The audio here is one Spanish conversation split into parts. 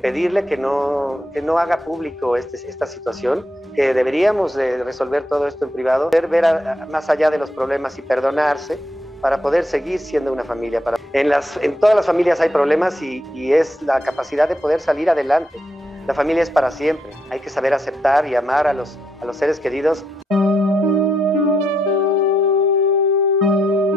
pedirle que no, que no haga público este, esta situación, que deberíamos de resolver todo esto en privado, poder ver más allá de los problemas y perdonarse para poder seguir siendo una familia. Para, en, las, en todas las familias hay problemas y, y es la capacidad de poder salir adelante. La familia es para siempre. Hay que saber aceptar y amar a los, a los seres queridos.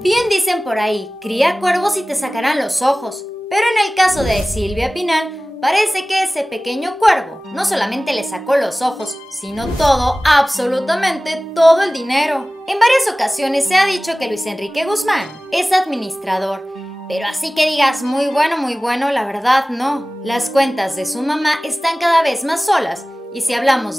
Bien dicen por ahí, cría cuervos y te sacarán los ojos. Pero en el caso de Silvia Pinal, parece que ese pequeño cuervo no solamente le sacó los ojos, sino todo, absolutamente todo el dinero. En varias ocasiones se ha dicho que Luis Enrique Guzmán es administrador, pero así que digas muy bueno, muy bueno, la verdad no. Las cuentas de su mamá están cada vez más solas y si hablamos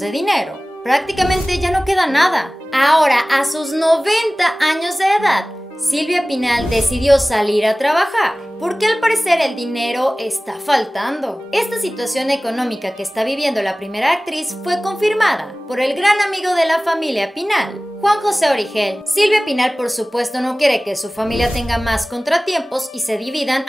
de dinero, prácticamente ya no queda nada. Ahora, a sus 90 años de edad, Silvia Pinal decidió salir a trabajar porque al parecer el dinero está faltando. Esta situación económica que está viviendo la primera actriz fue confirmada por el gran amigo de la familia Pinal, Juan José Origel. Silvia Pinal por supuesto no quiere que su familia tenga más contratiempos y se dividan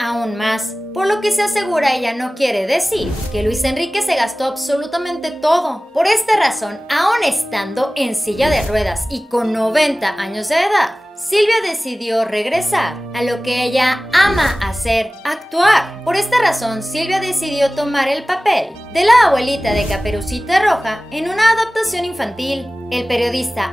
aún más, por lo que se asegura ella no quiere decir que Luis Enrique se gastó absolutamente todo. Por esta razón, aún estando en silla de ruedas y con 90 años de edad, Silvia decidió regresar a lo que ella ama hacer, actuar. Por esta razón, Silvia decidió tomar el papel de la abuelita de Caperucita Roja en una adaptación infantil. El periodista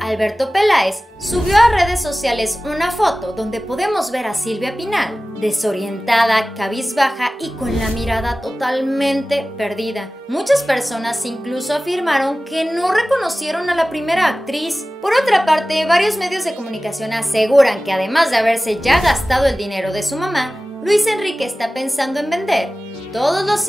Alberto Peláez subió a redes sociales una foto donde podemos ver a Silvia Pinal, desorientada, cabizbaja y con la mirada totalmente perdida. Muchas personas incluso afirmaron que no reconocieron a la primera actriz. Por otra parte, varios medios de comunicación aseguran que además de haberse ya gastado el dinero de su mamá, Luis Enrique está pensando en vender todos los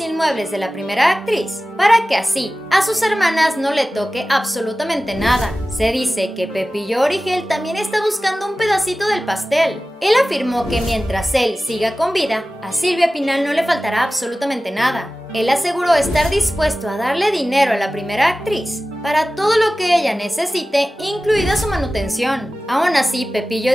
inmuebles de la primera actriz para que así a sus hermanas no le toque absolutamente nada. Se dice que Pepillo Origel también está buscando un pedacito del pastel. Él afirmó que mientras él siga con vida, a Silvia Pinal no le faltará absolutamente nada. Él aseguró estar dispuesto a darle dinero a la primera actriz para todo lo que ella necesite, incluida su manutención. Aún así, Pepillo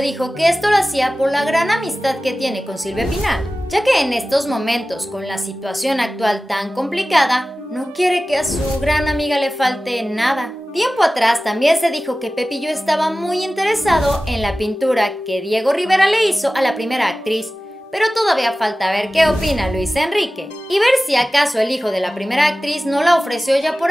dijo que esto lo hacía por la gran amistad que tiene con Silvia Pinal, ya que en estos momentos, con la situación actual tan complicada, no quiere que a su gran amiga le falte nada. Tiempo atrás también se dijo que Pepillo estaba muy interesado en la pintura que Diego Rivera le hizo a la primera actriz, pero todavía falta ver qué opina Luis Enrique y ver si acaso el hijo de la primera actriz no la ofreció ya por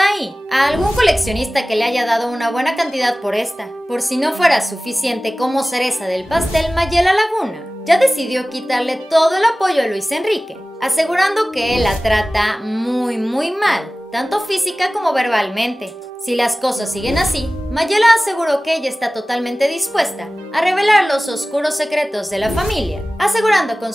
ahí a algún coleccionista que le haya dado una buena cantidad por esta. Por si no fuera suficiente como cereza del pastel, Mayela Laguna ya decidió quitarle todo el apoyo a Luis Enrique, asegurando que él la trata muy muy mal tanto física como verbalmente. Si las cosas siguen así, Mayela aseguró que ella está totalmente dispuesta a revelar los oscuros secretos de la familia, asegurando con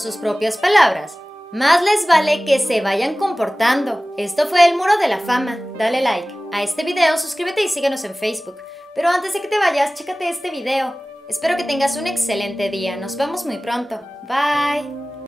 sus propias palabras, más les vale que se vayan comportando. Esto fue el muro de la fama. Dale like a este video, suscríbete y síguenos en Facebook. Pero antes de que te vayas, chécate este video. Espero que tengas un excelente día. Nos vemos muy pronto. Bye.